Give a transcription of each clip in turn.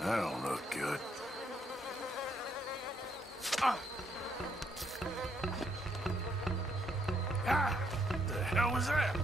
That don't look good. Ah! ah! The hell was that?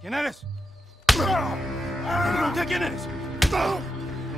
¿Quién eres? Pregunté quién eres.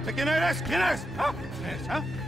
Pregunté quién eres. ¿Quién eres? ¿Ah?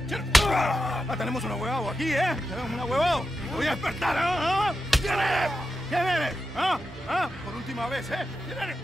¿Quién eres? ¿Ah? Ah, tenemos un huevado aquí, ¿eh? Tenemos un huevado. Voy a despertar, ¿ah? ¿Ah? ¿Quién eres? ¿Quién eres? ¿Ah? ¿Ah? Por última vez, ¿eh? ¿Quién eres?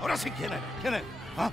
Ahora sí, ¿quién eres? ¿Quién eres? ¿Ah?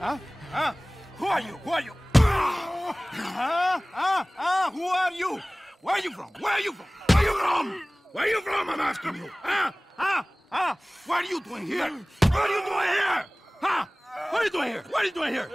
¿Ah? ¿Ah? Who are you? Who are you? Ah, ah, ah, who are you? Where are you from? Where are you from? Where are you from? Where are you from? I'm asking you. Ah, ah, ah. What are you doing here? What are you doing here? Huh? What are you doing here? What are you doing here?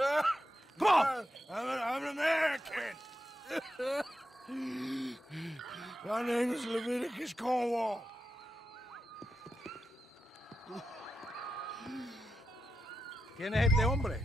Come on. I'm an, I'm an American. My name is Leviticus Cornwall. ¿Quién es este hombre?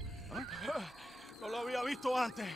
No lo había visto antes.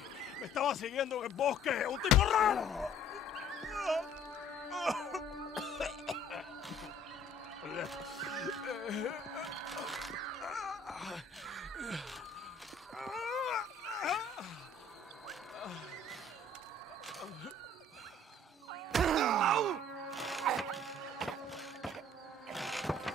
Me estaba siguiendo en el bosque. ¡Un tipo raro!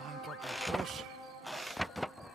Manca de Dios.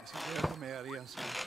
Ni siquiera me harían salir.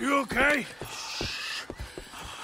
You okay?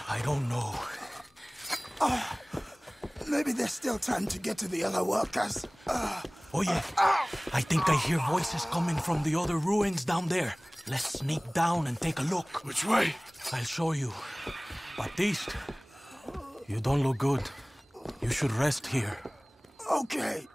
I don't know. Ah, maybe there's still time to get to the other workers. Oh, Oye, I think I hear voices coming from the other ruins down there. Let's sneak down and take a look. Which way? I'll show you. Baptiste, you don't look good. You should rest here. Okay,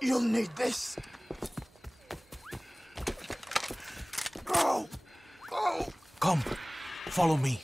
you'll need this. Go! Go! Come, follow me.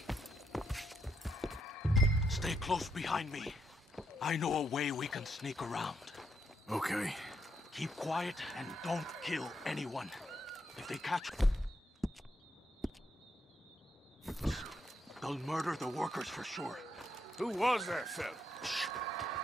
Stay close behind me. I know a way we can sneak around. Okay. Keep quiet and don't kill anyone. If they catch they'll murder the workers for sure. Who was that fella?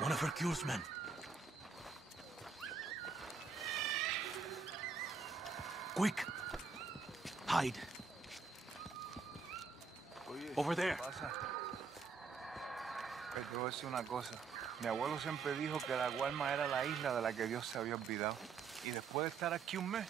One of Hercule's men. Quick! Hide. Over there. voy a decir una cosa. Mi abuelo siempre dijo que la Guarma era la isla de la que Dios se había olvidado. Y después de estar aquí un mes,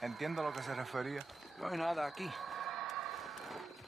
entiendo a lo que se refería. No hay nada aquí.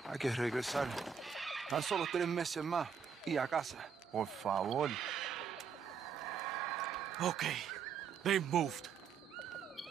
Hay que regresar. Tan solo tres meses más y a casa. Por favor. Okay. They've moved.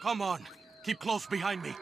Come on. Keep close behind me.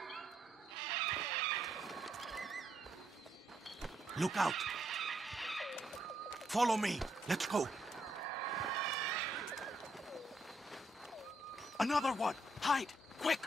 Look out. Follow me. Let's go. Another one. Hide. Quick.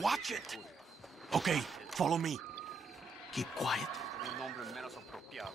Watch it. Okay, follow me. Keep quiet. Un nombre menos apropiado.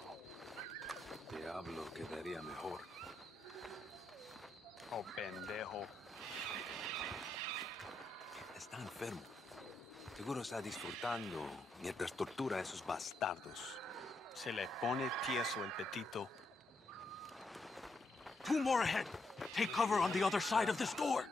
Diablo quedaría mejor. Oh, pendejo. Está enfermo. Seguro está disfrutando mientras tortura a esos bastardos. Se le pone tieso el petito. Two more ahead. Take cover on the other side of this door.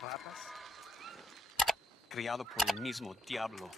¿Ratas? Criado por el mismo diablo.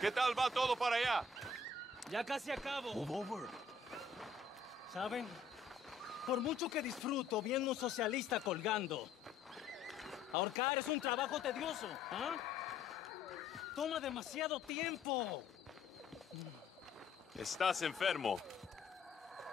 ¿Qué tal va todo para allá? Ya casi acabo. Move over. ¿Saben? Por mucho que disfruto viendo un socialista colgando, ahorcar es un trabajo tedioso, ¿ah? Toma demasiado tiempo. Estás enfermo.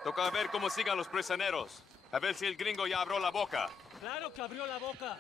Toca ver cómo sigan los prisioneros. A ver si el gringo ya abrió la boca. Claro que abrió la boca.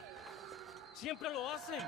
Siempre lo hacen.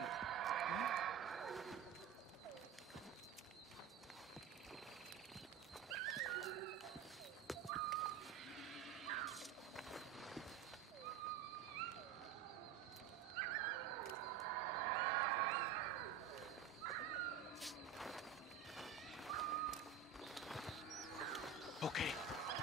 Okay,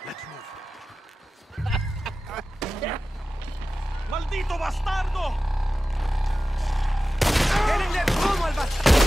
let's move. ¡Maldito bastardo!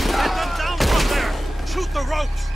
Get them down from there! Shoot the ropes!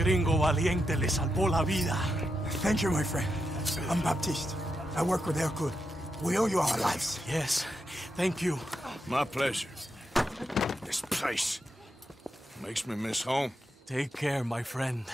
Gringo valiente le salvó la vida. Thank you, my friend. I'm Baptiste. I work with Hercule. We owe you our lives. Yes, thank you. My pleasure. This place makes me miss home. Take care, my friend.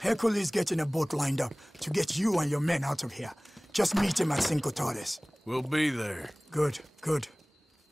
Hercule is getting a boat lined up to get you and your men out of here. Just meet him at Cinco Torres. We'll be there. Good, good.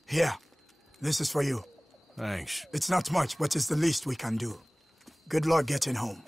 Here, this is for you. Thanks. It's not much, but it's the least we can do. Good luck getting home.